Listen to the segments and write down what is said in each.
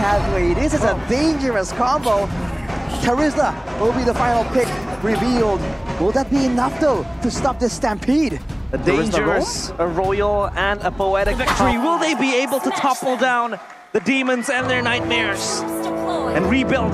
pathway. This is a dangerous combo. Charisma will be the final pick revealed. Will that be enough though to stop this stampede? A dangerous, a royal, and a poetic victory. Will they be able to topple down the demons and their nightmares and rebuild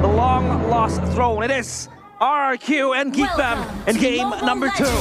the long-lost throne? It is RRQ and GeekFam in game number two.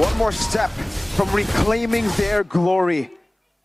One more step from reclaiming their glory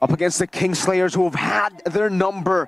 up against the Kingslayers who have had their number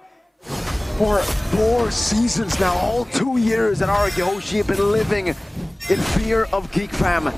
for four seasons now, all two years that RRQ Hoshi have been living in fear of Geek Fam.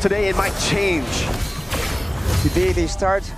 Today it might change. Today they start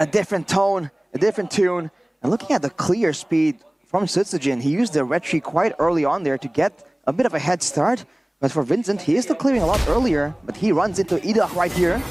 a different tone, a different tune, and looking at the clear speed from Sutsujin, he used the retreat quite early on there to get a bit of a head start. But for Vincent, he is still clearing a lot earlier, but he runs into Idach right here.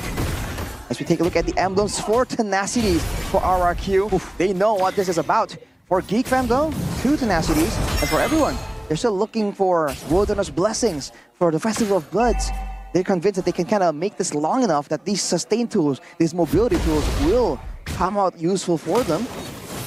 As we take a look at the emblems for Tenacity for RRQ, Oof, they know what this is about. For Geek Fam though, two Tenacities, and for everyone, they're still looking for Wilderness Blessings for the Festival of Bloods. They're convinced that they can kind of make this long enough that these sustain tools, these mobility tools will come out useful for them.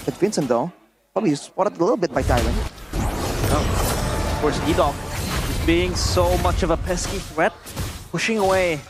But Vincent though, probably spotted a little bit by Tyron. Oh, of course, Edok is being so much of a pesky threat, pushing away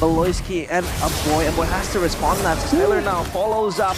Beloyski and Aboy. Aboy has to respond to that. Skylar now follows up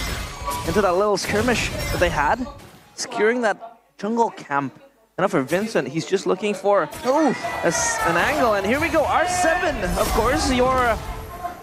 into that little skirmish that they had, securing that jungle camp. And for Vincent, he's just looking for Ooh. a, an angle. And here we go, R7, of course, your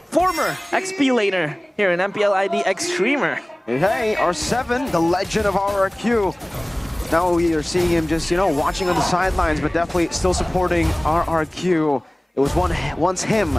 former XP laner here in MPL ID Extremer. Hey, R7, the legend of RRQ. Now we are seeing him just, you know, watching on the sidelines, but definitely still supporting RRQ. It was one once him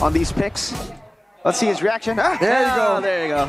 on these picks. Let's see his reaction. Ah, there you go. there you go.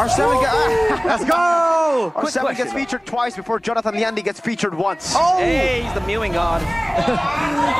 R7, get, ah, let's go! Quick R7 question, gets featured twice before Jonathan Liandi gets featured once. Oh! Hey, he's the mewing god.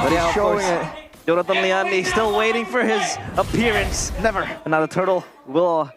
but yeah, of showing course, Jonathan Liandi still waiting for his appearance. Never. And now the turtle will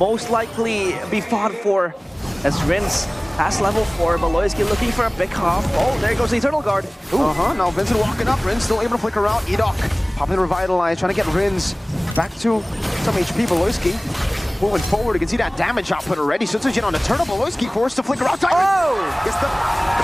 most likely be fought for as Rince has level 4. Beloyski looking for a big off. Oh, there goes the Eternal Guard. Uh-huh, now Vincent walking up, Rin still able to flicker out, Edok popping the Revitalize, trying to get Rins back to some HP, Beloyski moving forward, you can see that damage output already, Sutsujin on the turtle, Beloyski forced to flicker out, Oh! gets the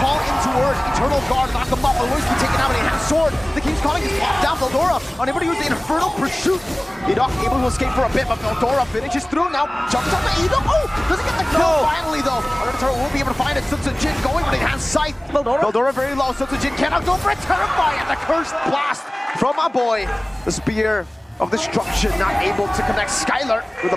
call into word, Eternal Guard, knock him off, Beloyski taken out, and he has sword, the King's calling, he's popped down, Veldora, unable to use the Infernal Pursuit, Edok able to escape for a bit, but Veldora finishes through, now. Jumps up to Edok, oh, doesn't get the kill? No. finally though, turtle won't be able to find it, Sutsujin going, but it has sight, Veldora? Veldora very low, Sutsujin cannot go for it, terrifying, the cursed blast from my boy, the Spear of Destruction, not able to connect Skylar with a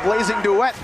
blazing duet.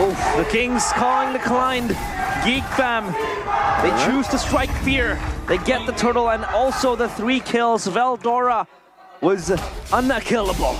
Oof, the Kings calling the declined. Geek fam, they choose to strike fear. They get the turtle and also the three kills. Veldora was unkillable.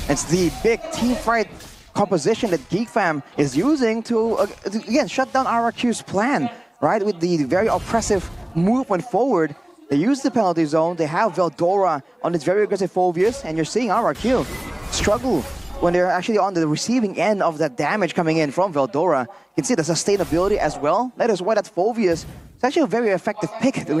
It's the big team fight composition that Geek Fam is using to, uh, to, again, shut down RRQ's plan, right? With the very oppressive movement forward. They use the penalty zone, they have Veldora on its very aggressive Phoveus, and you're seeing RRQ struggle when they're actually on the receiving end of that damage coming in from Veldora. You can see the sustainability as well. That is why that Phoveus is actually a very effective pick that we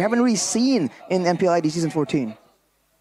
haven't really seen in MPLID Season 14.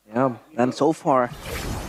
Yeah, and so far, I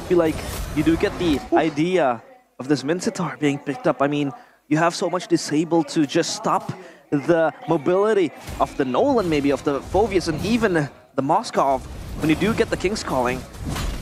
feel like you do get the idea of this Minsitthar being picked up. I mean, you have so much disabled to just stop the mobility of the Nolan, maybe of the Phoveus, and even the Moskov when you do get the King's Calling.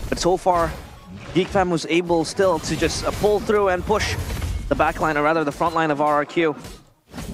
But so far, Geek Fam was able still to just uh, pull through and push the backline, or rather the front line of RRQ.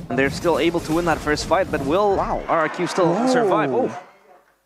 And they're still able to win that first fight, but will Wow. RRQ still Whoa. survive? Oh,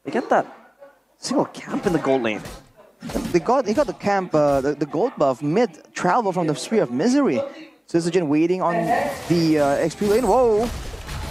they get that single camp in the gold lane. They got they got the camp uh, the, the gold buff mid travel from the Sphere of Misery. Sutsujin waiting on the uh, XP lane. Whoa!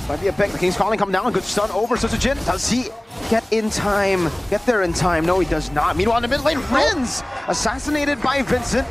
Might be a pick. The King's calling come down. Good stun over Sutsujin. Does he get in time? Get there in time? No, he does not. Meanwhile, in the mid lane, Rins assassinated by Vincent.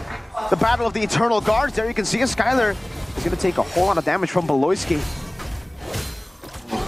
The battle of the Eternal Guards. There you can see a Skylar is going to take a whole lot of damage from Beloyski.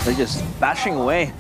They're just bashing away.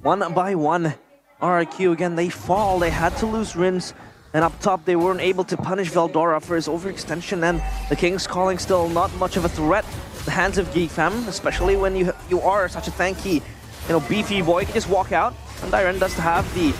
One by one. RRQ again, they fall. They had to lose Rins. And up top, they weren't able to punish Veldora for his overextension. And the King's Calling still not much of a threat. The hands of Geek Fam, especially when you you are such a tanky, you know, beefy boy, you can just walk out. And Dyren does have the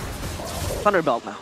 Thunderbelt now.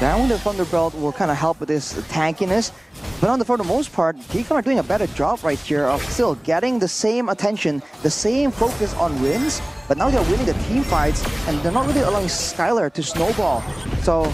Down the Thunderbelt will kind of help with this tankiness. But on the, for the most part, Geekfam are doing a better job right here of still getting the same attention, the same focus on wins, but now they're winning the team fights, and they're not really allowing Skylar to snowball. So,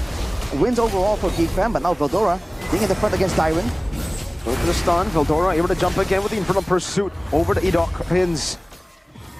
wins overall for Geekfam, but now Veldora being in the front against Dyron. Go to the stun. Veldora able to jump again with the Infernal Pursuit over to Edok Pins.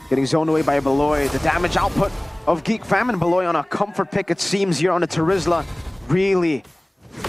Getting zoned away by Beloy. The damage output of Geek Fam and Beloy on a comfort pick, it seems, here on the Terizla. Really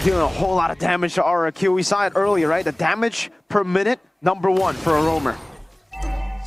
dealing a whole lot of damage to RRQ. We saw it earlier, right? The damage per minute, number one for a roamer.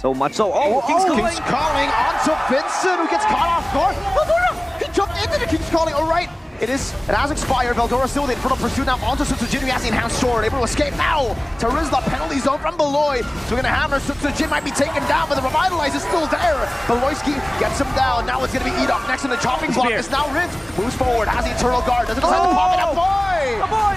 So much so. Oh, oh King's oh, calling. King's calling onto Vincent, who gets caught off guard. Veldora, he jumped into the King's calling. All right, it is, it has expired. Veldora still in front of pursuit now onto Sutsujin, who has the enhanced sword, able to escape now. Terizla penalty zone from Beloy. So we're gonna hammer. Sutsujin might be taken down, but the revitalize is still there. Beloyski gets him down. Now it's gonna be Edok next in the chopping block. It's now Rinse. Moves forward, has the eternal guard. Doesn't decide to pop it. Oh! Aboy! A boy!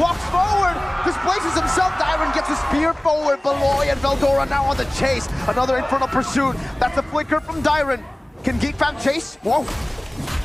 Walks forward, displaces himself. Dyron gets a spear forward. Beloy and Veldora now on the chase. Another infernal pursuit. That's a flicker from Dyron. Can Geek Fam chase? Whoa.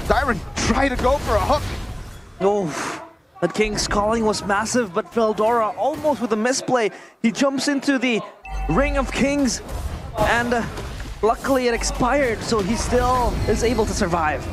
Dyron try to go for a hook. Oh, that King's calling was massive, but Veldora almost with a misplay. He jumps into the Ring of Kings, and uh, luckily it expired, so he still is able to survive.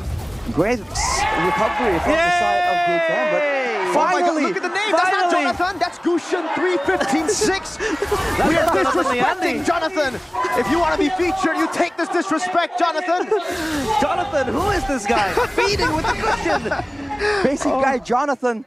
Great recovery from the side of Geekfam, but Yay! Oh God, finally, look at the name. That's not. Jonathan. That's Gushin 3156. we are disrespecting Jonathan. If you want to be featured, you take this disrespect, Jonathan. Jonathan, who is this guy? Feeding with the cushion. Basic oh. guy Jonathan,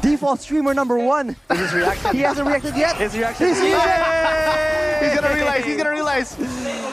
default streamer number one. He hasn't reacted yet. His reaction. He's- He's gonna realize. He's gonna realize.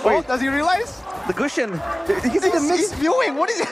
Oh, does he realize? The cushion. You can see the mixed. he's viewing. What is?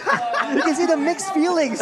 You can see the mixed feelings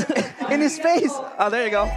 in his face. Oh, there you go.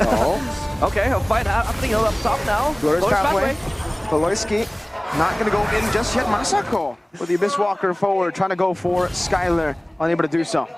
oh, Okay, a fight happening up top now. Glorious pathway. Not gonna go in just yet. Masako with the Abyss Walker forward, trying to go for Skylar, unable to do so.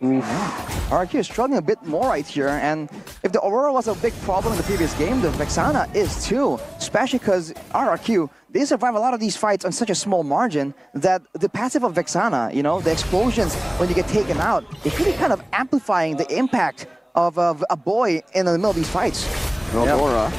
RQ is struggling a bit more right here, and if the Aurora was a big problem in the previous game, the Vexana is too. Especially because RRQ, they survive a lot of these fights on such a small margin that the passive of Vexana, you know, the explosions when you get taken out, it's really kind of amplifying the impact of uh, Aboy in the middle of these fights. Veldora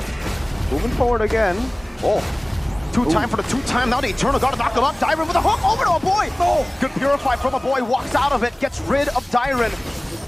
moving forward again. Oh, two time for the two time. Now the Eternal Guard to knock him up. Dyron with a hook over to Aboy. Oh, good purify from Aboy. Walks out of it, gets rid of Dyron.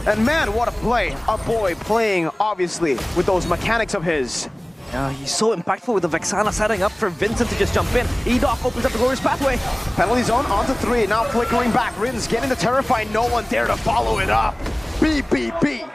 And man, what a play. Aboy playing, obviously, with those mechanics of his. Yeah, he's so impactful with the Vexana setting up for Vincent to just jump in. Edok opens up the glorious pathway. Penalty zone onto three. Now flickering back. Rins getting the terrify. No one there to follow it up. BBB.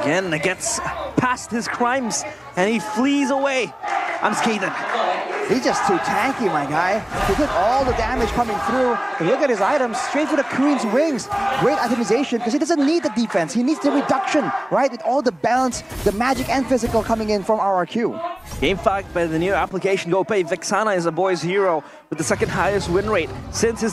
Again, it gets past his crimes and he flees away. I'm Unscathed. He's just too tanky, my guy. He took all the damage coming through. And look at his items, straight for the Queen's wings. Great itemization, because he doesn't need the defense. He needs the reduction, right? With all the balance, the magic and physical coming in from RRQ. Game fact by the new application GoPay, Vexana is Aboy's hero with the second highest win rate since his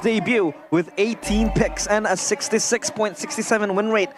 debut with 18 picks and a 66.67 win rate.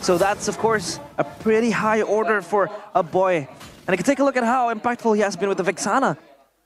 So that's, of course, a pretty high order for Aboy. And you can take a look at how impactful he has been with the Vexana.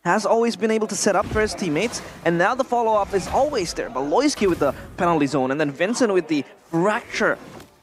Has always been able to set up for his teammates, and now the follow-up is always there. Baloyski with the penalty zone, and then Vincent with the fracture.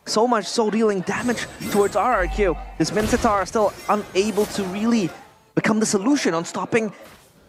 So much so dealing damage towards RRQ. This Minsitthar still unable to really become the solution on stopping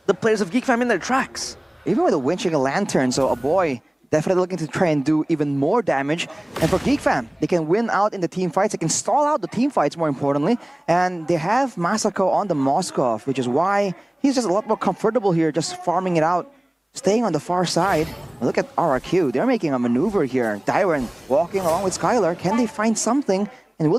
the players of Geek Fam in their tracks. Even with a winching a lantern, so Aboy definitely looking to try and do even more damage. And for Geek Fam, they can win out in the team fights. They can stall out the team fights, more importantly. And they have Masako on the Moskov, which is why he's just a lot more comfortable here, just farming it out, staying on the far side. Look at RRQ. They're making a maneuver here. Dyron walking along with Skylar. Can they find something? And will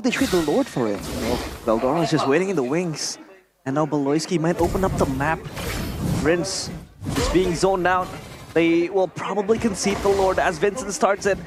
they treat the Lord for it? Oh, Veldora is just waiting in the wings. And now Beloyski might open up the map. Prince is being zoned out. They will probably concede the Lord as Vincent starts it.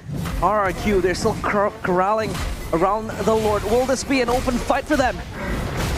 RRQ, they're still cor corralling around the Lord. Will this be an open fight for them?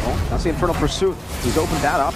Oh, that's the Infernal Pursuit. He's opened that up.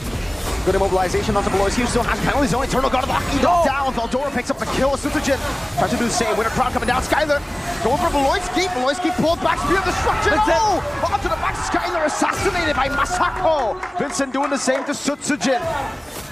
Good immobilization onto Belois. He still has penalty zone. Eternal Guard lock. Edok down. Veldora picks up the kill. Sutsujin tries to do the same. Winter Crown coming down. Skylar going for Beloisky. Beloisky pulled back. Spear of Destruction. Vincent. Oh! Onto the back. Skylar assassinated by Masako. Vincent doing the same to Sutsujin.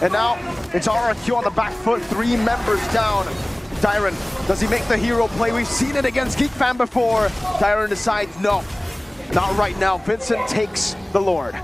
And now it's RRQ on the back foot. Three members down. Dyron, does he make the hero play? We've seen it against Geek Fam before. Dyron decides no. Not right now. Vincent takes the Lord.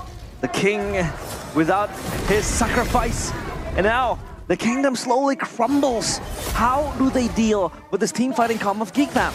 The king without his sacrifice. And now the kingdom slowly crumbles. How do they deal with this team fighting comp of Geek Fam?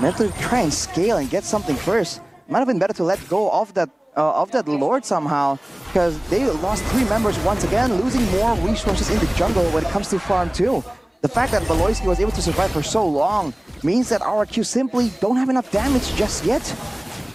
Meant to try and scale and get something first. Might have been better to let go of that uh, of that Lord somehow, because they lost three members once again, losing more resources in the jungle when it comes to farm too. The fact that Beloyski was able to survive for so long means that RRQ simply don't have enough damage just yet.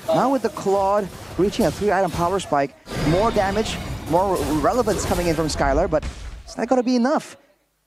Now with the Claude reaching a three-item power spike, more damage, more relevance coming in from Skylar, but it's not gonna be enough.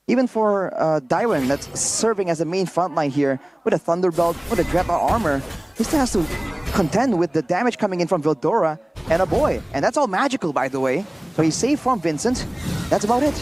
Even for uh, that's serving as the main frontline here, with a Thunderbelt, with a Dreadnought armor, he still has to contend with the damage coming in from Veldora and Aboy. And that's all magical, by the way. So he's safe from Vincent. That's about it.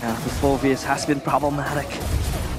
Yeah, the Phoveus has been problematic.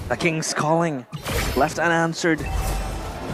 The king's calling, left unanswered.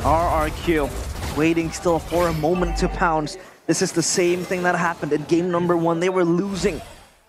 RRQ waiting still for a moment to pounce. This is the same thing that happened in game number one. They were losing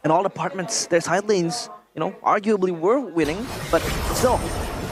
in all departments. Their side lanes, you know, arguably were winning, but still,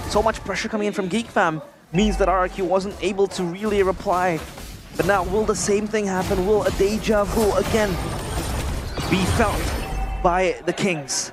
so much pressure coming in from Geek Fam means that RRQ wasn't able to really reply. But now, will the same thing happen? Will a deja vu again be felt by the Kings?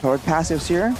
Forward passives here.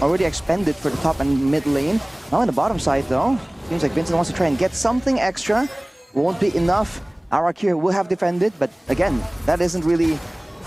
Already expended for the top and mid lane. Now in the bottom side though. Seems like Vincent wants to try and get something extra. Won't be enough. Arakir will have defended, but again, that isn't really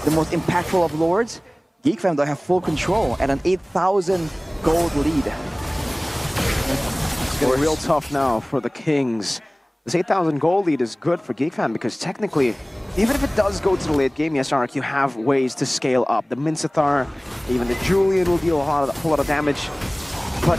the most impactful of lords. Geek Fam though have full control at an 8,000 gold lead. It's getting real tough now for the Kings. This 8,000 goal lead is good for Geek Fam because technically, even if it does go to the late game, yes, Ark, you have ways to scale up. The Minsitthar, even the Julian will deal a, lot of, a whole lot of damage. But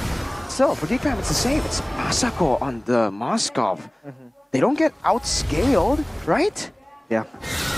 still, for Geek Fam, it's the same. It's Masako on the Moskov. Mm-hmm. They don't get outscaled, right? Yeah,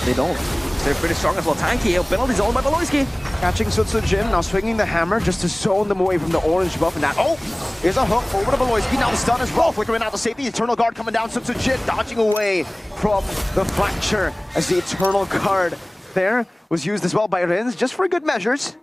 they don't. They're pretty strong as well. Tanky, oh, penalty zone by Beloyski. Catching Sutsujin, now swinging the hammer just to zone them away from the orange buff. And that, oh, here's a hook over to Beloyski. Now the stun as well, flickering out to save the Eternal Guard coming down. Sutsujin dodging away from the fracture as the Eternal Guard there was used as well by Rins, just for good measures.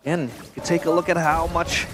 Again, you take a look at how much,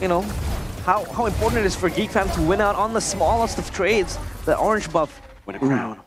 you know, how, how important it is for Geek Fam to win out on the smallest of trades, the orange buff. Win a crown.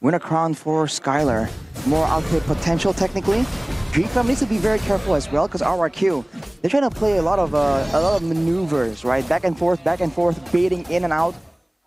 Win a crown for Skylar. More output potential technically. Geek Fam needs to be very careful as well because RRQ, they're trying to play a lot of uh, a lot of maneuvers, right? Back and forth, back and forth, baiting in and out,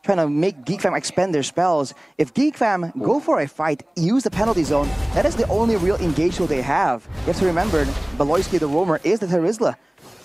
trying to make Geek Fam expend their spells. If Geek Fam go for a fight, use the penalty zone, that is the only real engage tool they have. You have to remember, Beloyski the Roamer is the Terizla.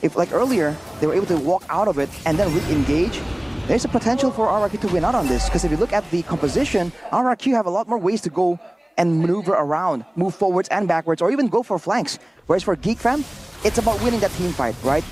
If like earlier, they were able to walk out of it and then re-engage, there's a potential for RRQ to win out on this. Because if you look at the composition, RRQ have a lot more ways to go and maneuver around, move forwards and backwards, or even go for flanks. Whereas for Geek Fam, it's about winning that team fight, right?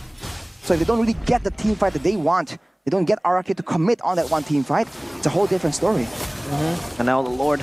So if they don't really get the team fight that they want, they don't get RRQ to commit on that one team fight, it's a whole different story. Mm-hmm. And now the Lord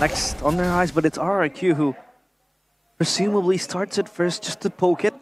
next on their eyes, but it's RRQ who presumably starts it first just to poke it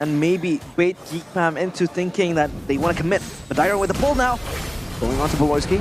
and maybe bait Geek Fam into thinking that they want to commit. But Dyron with the pull now. Going on to Beloyski.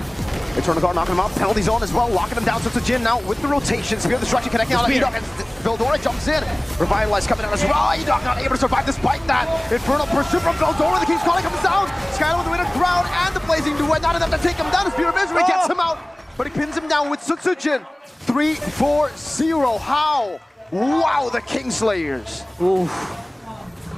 Eternal Guard knocking him out. Penalties on as well, locking him down. So it's Jin now with the rotation. Spear Destruction connecting on Edok. And Veldora jumps in. Revitalize coming down as well. Edok not able to survive despite that. Infernal pursuit from Veldora. The King's Calling comes down. Skylar with the winner crown and the Blazing Duet. Not enough to take him down. Spear of Misery oh. gets him out. But he pins him down with Sutsujin. 3-4-0. How? Wow, the Kingslayers. Oof.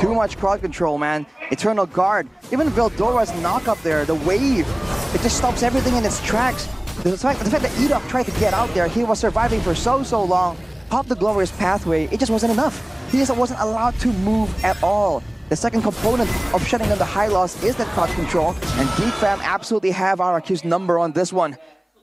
Too much crowd control, man. Eternal Guard. Even Veldora's knock up there, the wave, it just stops everything in its tracks. The fact, the fact that Edok tried to get out there, he was surviving for so, so long, popped the glorious pathway, it just wasn't enough. He just wasn't allowed to move at all. The second component of shutting down the high loss is that crowd control, and Geek Fam absolutely have RRQ's number on this one.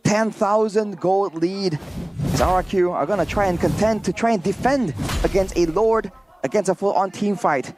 10,000 gold lead. As RRQ are gonna try and contend to try and defend against a Lord against a full-on team fight.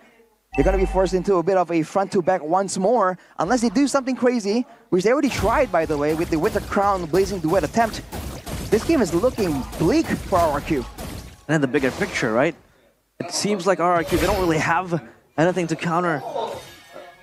They're going to be forced into a bit of a front-to-back once more, unless they do something crazy, which they already tried, by the way, with the Winter Crown Blazing Duet attempt. This game is looking bleak for RRQ. And the bigger picture, right? It seems like RRQ, they don't really have anything to counter,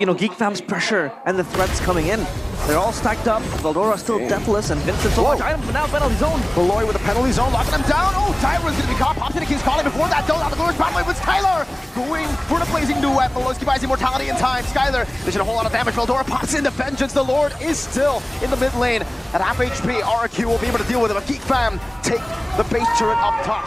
you know, Geek Fam's pressure and the threats coming in. They're all stacked up. Veldora still deathless, and Vincent so much items, but now penalty zone. Beloy with a penalty zone, locking him down. Oh, Tyron's gonna be caught. Pops in the King's calling before that. Don't have the Glorious Pathway with Skylar going for the Blazing Duet. yet. Maloski buys immortality in time. Skylar, there's a whole lot of damage. Veldora pops into Vengeance. The Lord is still in the mid lane. At half HP, RQ will be able to deal with him. A Geek Fam take the base turret up top.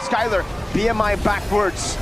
Skylar, BMI backwards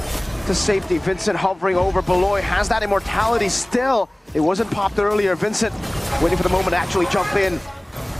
to safety. Vincent hovering over Beloy, has that immortality still. It wasn't popped earlier. Vincent waiting for the moment to actually jump in.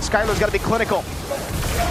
Skylar's got to be clinical.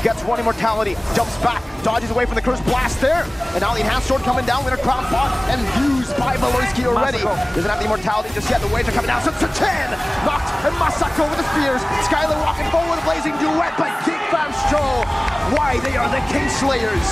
Gets one immortality, jumps back, dodges away from the curse blast there. And now the enhanced sword coming down, Winter Crown bought and used by Maloyski already. Masako. Doesn't have the immortality just yet. The waves are coming down. So Satan knocked and Masako with the spears. Skylar walking forward, a blazing duet, but Geek Fam show why they are the King Slayers.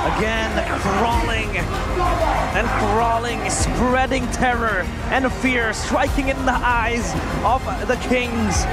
Again, crawling and crawling, spreading terror and fear, striking in the eyes of the kings.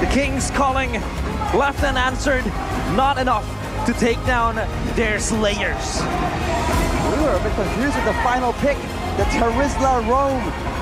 The kings calling left and answered, not enough to take down their slayers. We were a bit confused with the final pick, the Terizla Rome.